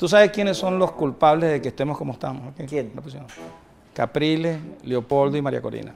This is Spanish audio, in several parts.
¿Tú sabes quiénes son los culpables de que estemos como estamos? aquí? ¿Quién? Capriles, Leopoldo y María Corina.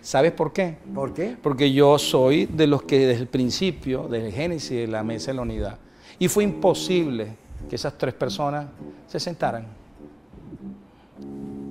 ¿Sabes por qué? ¿Por qué? Porque yo soy de los que desde el principio, desde el génesis de la mesa de la unidad, y fue imposible que esas tres personas se sentaran.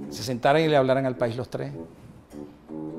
Se sentaran y le hablaran al país los tres.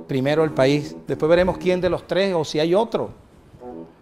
Primero el país, después veremos quién de los tres o si hay otro.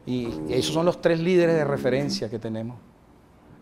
Y esos son los tres líderes de referencia que tenemos.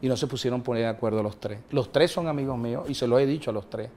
Y no se pusieron poner de acuerdo los tres. Los tres son amigos míos y se lo he dicho a los tres.